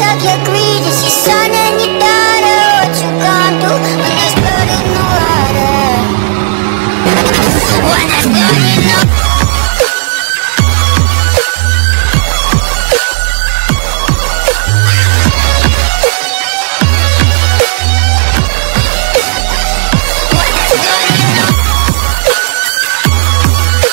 suck your greed as you son